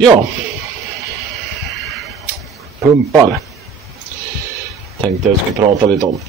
Ja. Pumpar. Tänkte jag skulle prata lite om.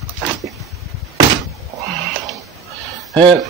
Här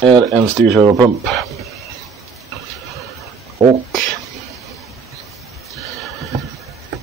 är en styrservopump. Och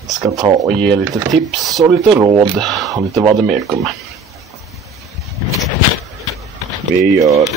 ska ta och ge lite tips och lite råd och lite vad det mer. Vi gör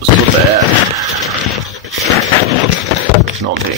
sådär. Någonting.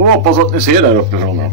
Får hoppas att ni ser där uppifrån då.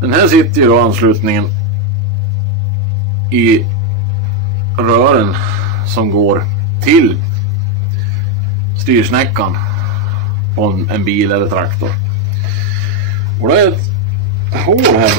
Den här sitter ju då anslutningen i rören som går till styrsnäckan på en, en bil eller traktor. Och det är ett hål här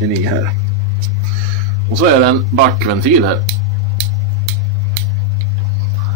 med i här. Och så är det en backventil här.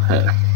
Här.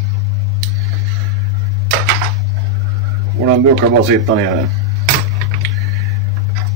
Och den brukar bara sitta ner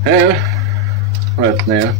här. Rätt ner.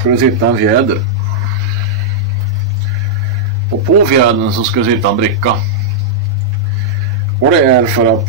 Ska det sitta en fjäder. Och på fjädern så ska det sitta en bricka. Och det är för att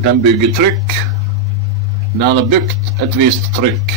den bygger tryck. När den har byggt ett visst tryck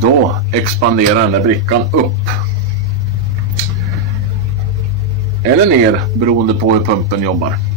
då expanderar den där brickan upp. Eller ner beroende på hur pumpen jobbar.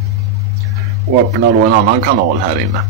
Och öppnar då en annan kanal här inne.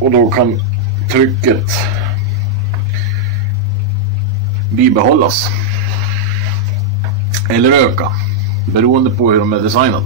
Och då kan trycket bibehållas. Eller öka. Beroende på hur de är designat.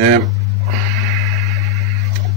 Eh,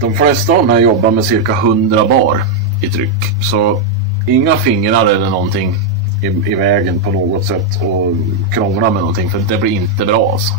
de flesta av de här jobbar med cirka 100 bar i tryck. Så inga fingrar eller någonting i, i vägen på något sätt och krångla med någonting för det blir inte bra alltså.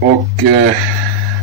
Och eh,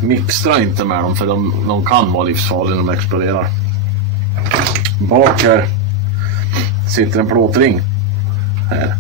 mixtra inte med dem för de, de kan vara livsfarliga när de exploderar. Bak här sitter en plåtring. Här.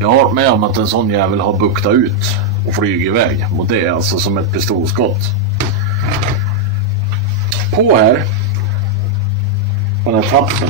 Jag har varit med om att en sån jävel har buktat ut och flyger iväg. Och det är alltså som ett pistolskott. På här, på den här tapsen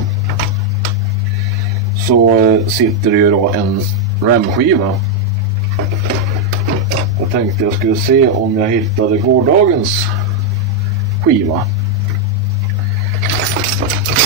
så eh, sitter det ju då en remskiva. Jag tänkte jag skulle se om jag hittade gårdagens skiva.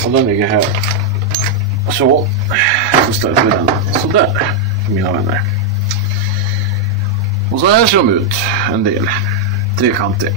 Och den ligger här. Så, så ställer vi den sådär, mina vänner. Och så här ser de ut, en del. Trekantig.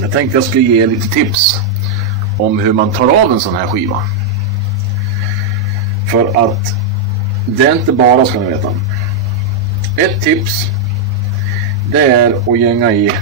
Jag tänkte jag skulle ge lite tips om hur man tar av en sån här skiva. För att det är inte bara, ska ni veta. Ett tips det är att gänga i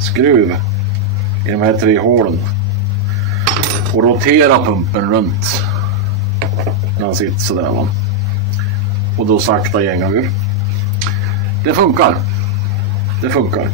skruv i de här tre hålen och rotera pumpen runt när han sitter sådär va. Och då sakta gänga ur. Det funkar. Det funkar.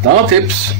Ett annat tips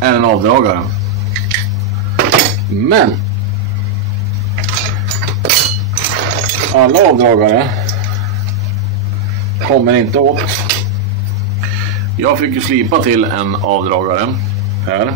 är en avdragare. Men alla avdragare kommer inte åt. Jag fick ju slipa till en avdragare här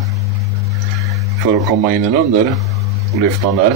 för att komma in en under och lyfta den där.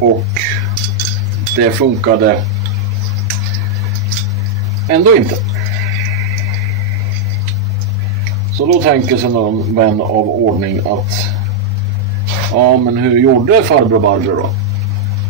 Och det funkade ändå inte. Så då tänker sig någon vän av ordning att ja men hur gjorde farbror Barbro då?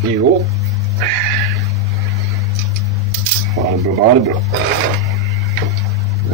Jo. Farbror Barbro.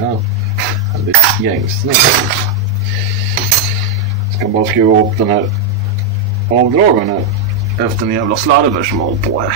Ja, han blir gängsnäck. Ska bara skruva upp den här avdragaren här efter en jävla slarver som har hållit på här.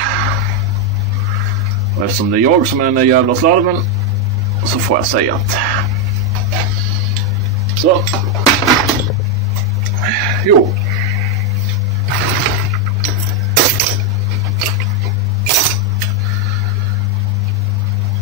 Och eftersom det är jag som är den där jävla slarven så får jag säga att... Så. Jo.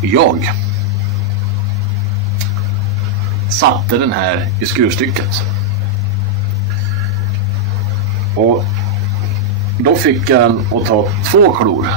Jag satte den här i skruvstycket. Och då fick jag den att ta två klor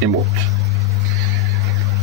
emot.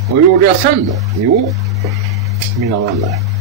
Och hur gjorde jag sen då? Jo, mina vänner.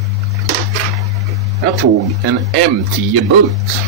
Jag tog en M10 bult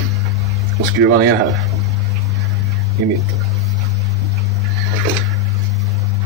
och skruvade ner här i mitten.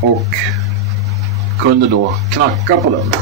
Och kunde då knacka på den.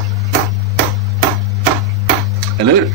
Eller hur?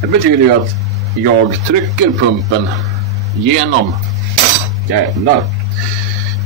Det betyder ju att jag trycker pumpen genom jävlar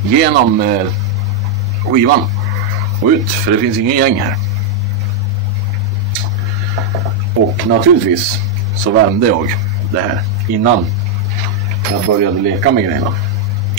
genom eh, skivan och ut för det finns ingen gäng här. Och naturligtvis så värmde jag det här innan jag började leka med grejerna.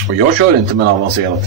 Och jag kör inte med avancerat.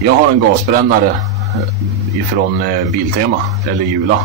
Jag har en gasbrännare eh, ifrån eh, Biltema eller Jula.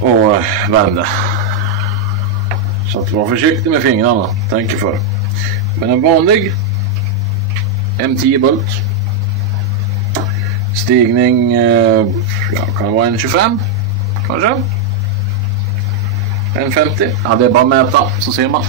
Och eh, värmde. Så att var försiktig med fingrarna, tänk er för. Men en vanlig M10 bult. Stigning, ja, kan det vara en 25 kanske? 150, Ja, det är bara att mäta så ser man.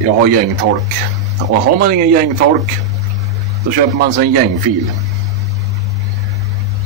Jag har gängtolk Och har man ingen gängtolk då köper man sig en gängfil.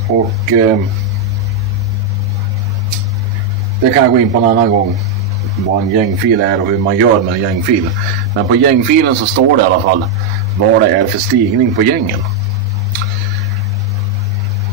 Och eh, det kan jag gå in på en annan gång vad en gängfil är och hur man gör med en gängfil. Men på gängfilen så står det i alla fall vad det är för stigning på gängen.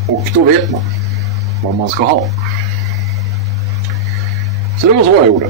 Och då vet man vad man ska ha. Så det var så jag gjorde.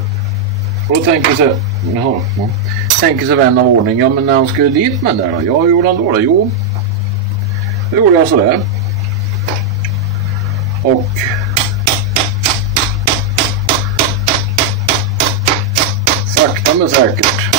Och då tänker sig, jaha, ja. tänker sig vän av ordning, ja men när han skulle dit med den där då? Ja, hur gjorde han då? då? Jo, då gjorde jag sådär. Och sakta men säkert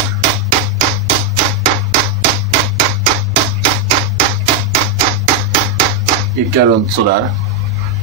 gick jag runt sådär.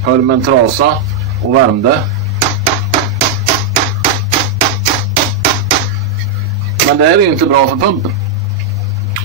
Höll med en trasa och värmde. Men det här är ju inte bra för pumpen.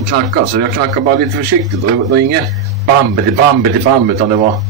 Att knacka, så jag knackade bara lite försiktigt. Det var inget bam, bambidi bam utan det var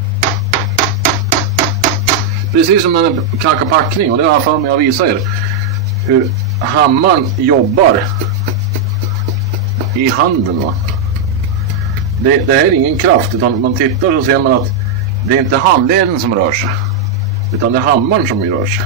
precis som när den knackar packning och det har jag för mig att visa er. Hur hammaren jobbar i handen va. Det, det här är ingen kraft utan man tittar så ser man att det är inte handleden som rör sig. Utan det är hammaren som rör sig.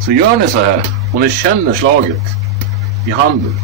Så gör ni så här och ni känner slaget i handen.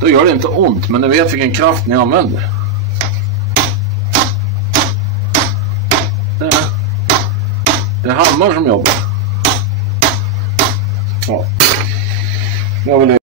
Då gör det inte ont men ni vet vilken kraft ni använder. Det är, det är hammaren som jobbar. Ja. Jag vill